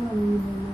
Oh.